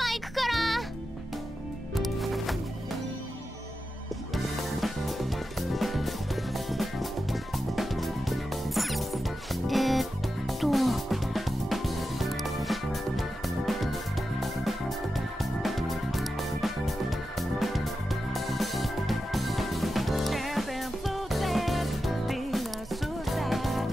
今行くか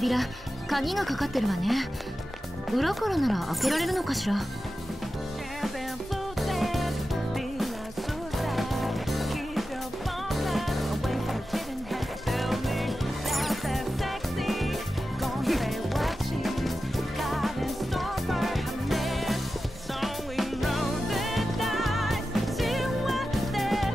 扉鍵がかかってるわね。裏からなら開けられるのかしら。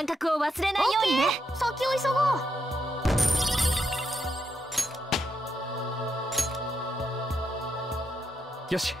感覚を忘れないようにね。先を急ごう。よし。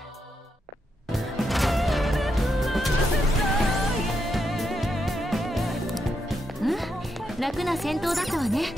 楽な戦闘だったわね。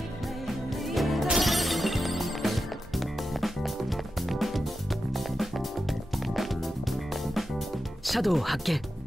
シャドウ発見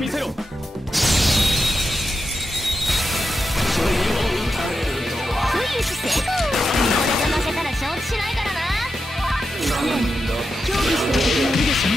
見せろ。フィニッシュ成功これで負けたら承知しないからなねえ競技してる敵がいるでしょ？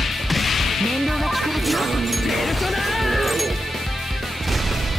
面倒が利くはずよ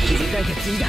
切り替えて次だ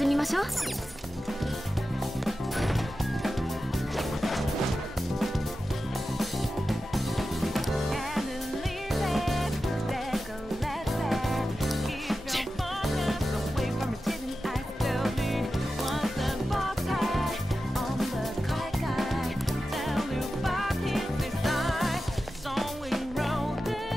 進みましょう。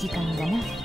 時間だな。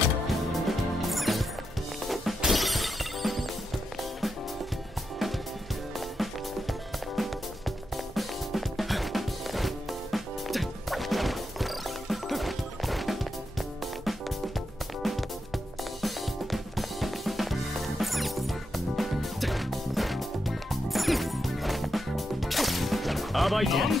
暴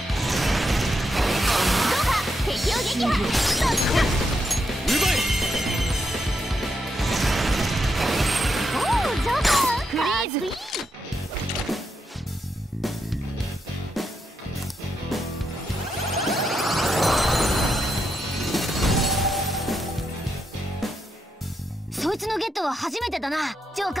ゲットは初めてだなジョーカ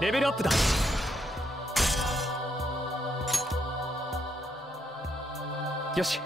ー。レベルアップだ。よし。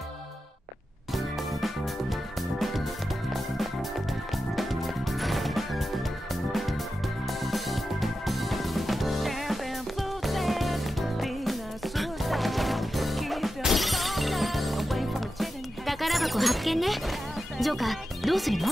ジョーカーどうするの？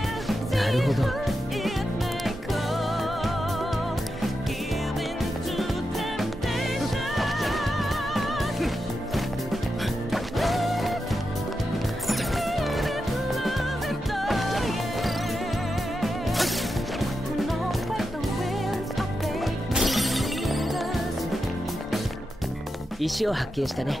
石を発見したね。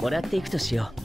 もらっていくとしよう。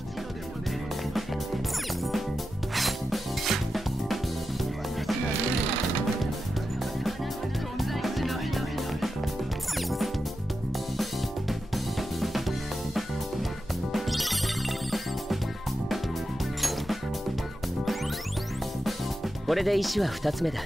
これで石は2つ目だ。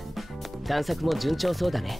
探索も順調そうだね。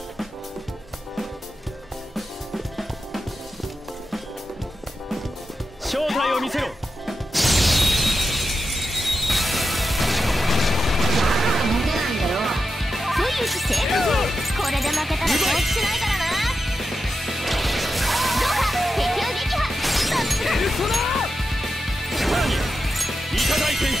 いただいていく。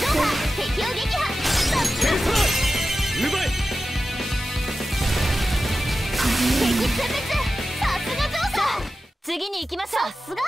どうだ敵を撃破さ才奪え敵全滅さすがさ次に行きましょうさすが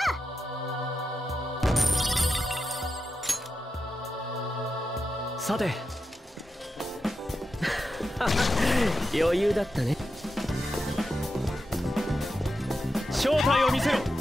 さて。余裕だったね。正体を見せろ。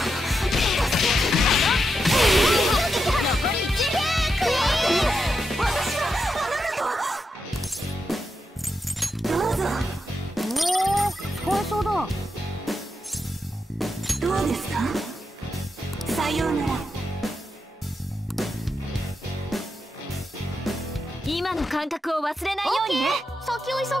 感覚を忘れないようにね。先を急ご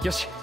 う。よし。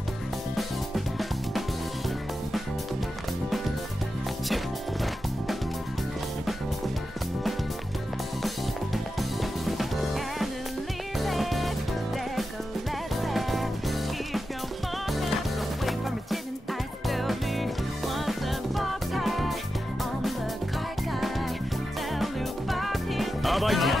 暴いてやる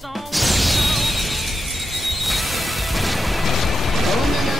動画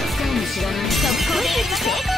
扱いも知らない。速攻撃成功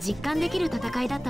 実感できる戦いだった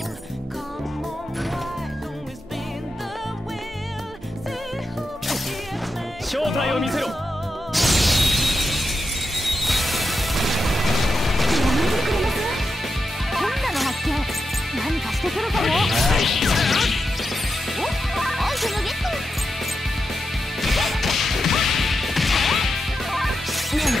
こ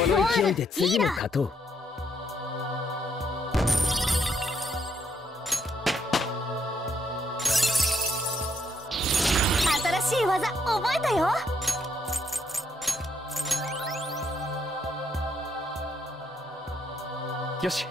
この勢いで次も勝とうだよ。よし。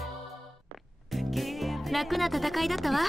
楽な戦いだったわ。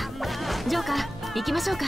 ジョーカー行きましょうか、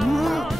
うん。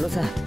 罗森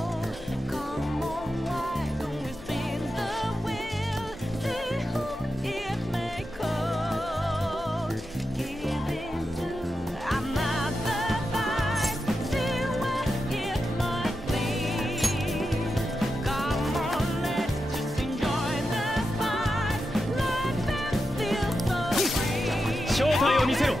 せろ。フ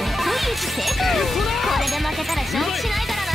ィニッシュ成功これで負けたら承知しないからな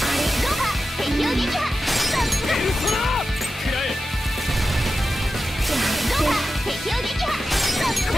あれどうすがペルソナ食らえどうか敵を撃破さすが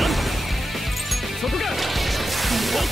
なんそこか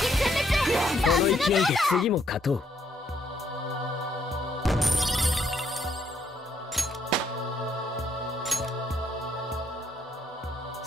敵殲滅さこの勢いで次も勝とう。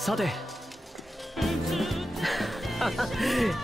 さて。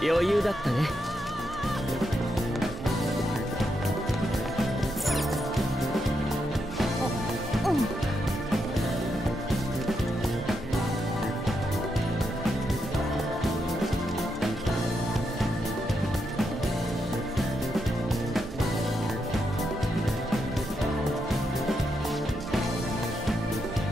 余裕だったね。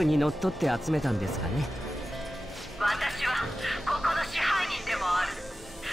ルにのっとって集めたんですがね。私はここの支配人でもある。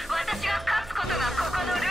私が勝つことがここのルー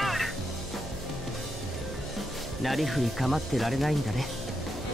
ル。なりふり構ってられないんだね。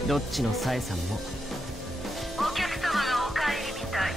どっちのさえさんも。お客様がお帰りみたい。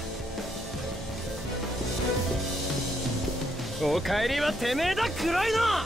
お帰りはてめえだ暗いな。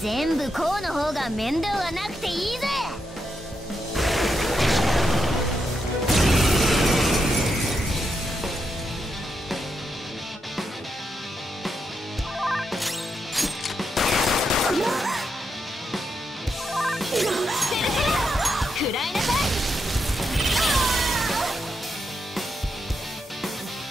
全部こうの方が面倒はなくていいぜ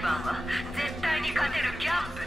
バンは絶対に勝てるギャンブル。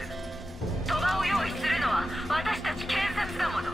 賭場を用意するのは私たち警察だもの。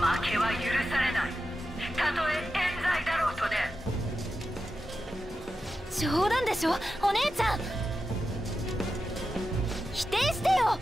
負けは許されない。たとえ冤罪だろうとね。冗談でしょ？お姉ちゃん。否定してよ。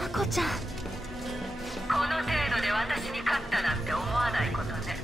まこちゃん。この程度で私に勝ったなんて思わないことね。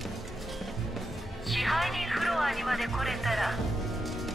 支配人フロアにまで来れたら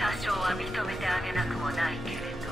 多少は認めてあげなくもないけれど。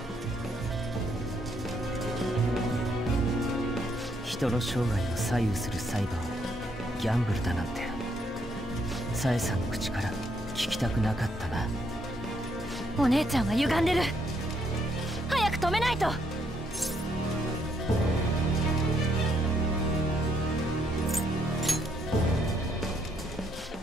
人の生涯を左右する裁判をギャンブルだなんてさえさんの口から聞きたくなかったな。お姉ちゃんは歪んでる。早く止めないと。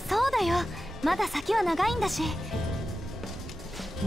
そうだよ。まだ先は長いんだし。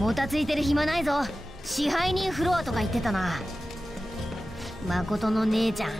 もたついてる暇ないぞ。支配人フロアとか言ってたな。誠の姉ちゃん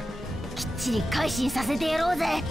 きっちり改心させてやろうぜ。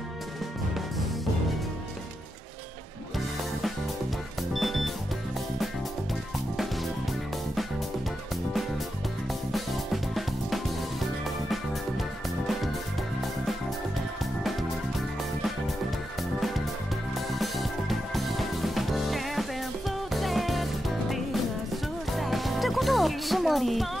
はつ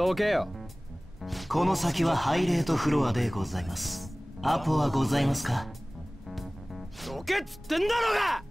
どけよ。この先はハイレートフロアでございます。アポはございますか？どけっつってんだろうが！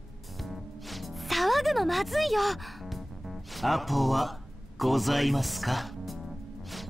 騒ぐのまずいよ。アポはございますか？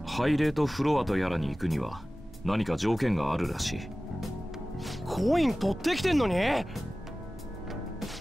ハイレートフロアとやらに行くには何か条件があるらしい。コイン取ってきてんのに？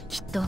きっと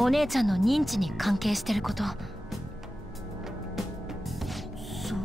お姉ちゃんの認知に関係してること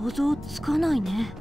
想像つかないね。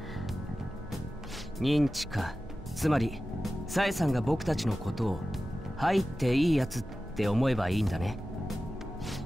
認知か。つまりさえさんが僕たちのことを入っていいやつって思えばいいんだね。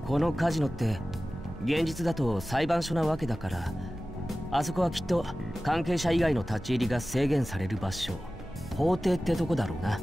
このカジノって現実だと裁判所なわけだからあそこはきっと関係者以外の立ち入りが制限される場所。法廷ってとこだろうな。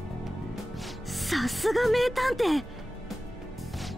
さすが名探偵。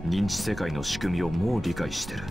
認知世界の仕組みをもう理解してる。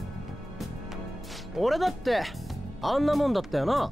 俺だってあんなもんだったよな。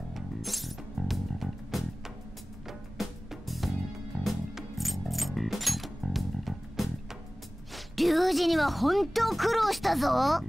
リュウジには本当苦労したぞ。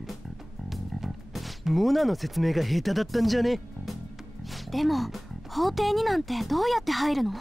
モナの説明が下手だったんじゃね？でも法廷になんてどうやって入るの？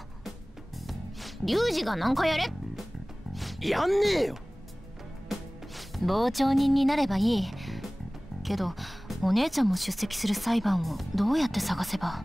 リュウジが何かやれ。やんねえよ。傍聴人になればいい。けどお姉ちゃんも出席する裁判をどうやって探せば？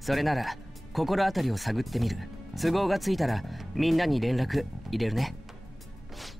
それなら心当たりを探ってみる。都合がついたらみんなに連絡入れるね。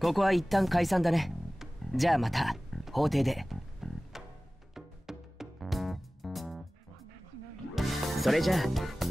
ここは一旦解散だね。じゃあまた法廷で。それじゃあ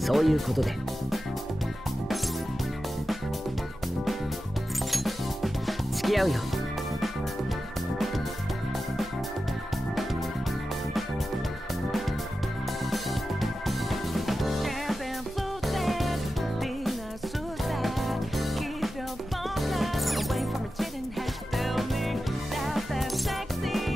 そういうことで。付き合うよ。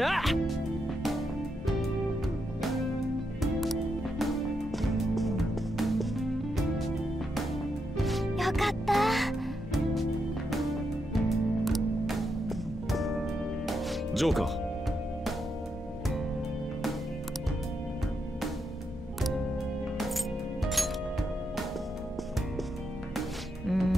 よっ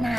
だな。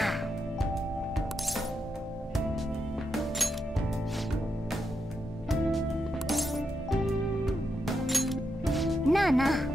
なあなあ。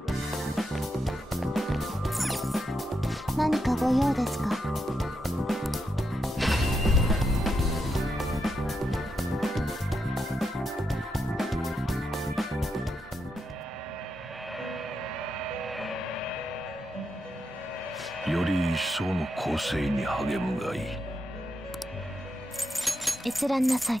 閲覧なさい。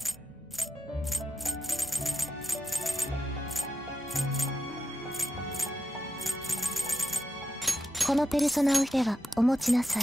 このペルソナをではお持ちなさい。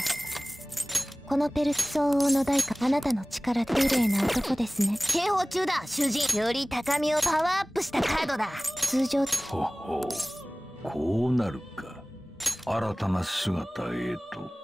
このペルソ相応の代価あなたの力綺麗な男ですね。警報中だ囚人。より高みをパワーアップしたカードだ。通常ほほう。こうなるか。新たな姿へと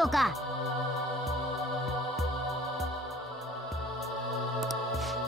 ジョーカー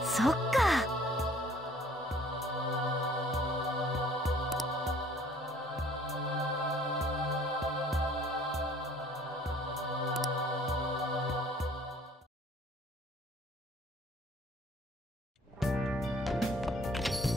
そっか。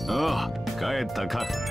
ああ帰ったか。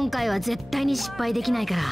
今回は絶対に失敗できないから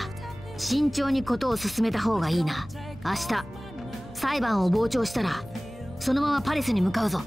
慎重にことを進めた方がいいな。明日裁判を傍聴したらそのままパレスに向かうぞ。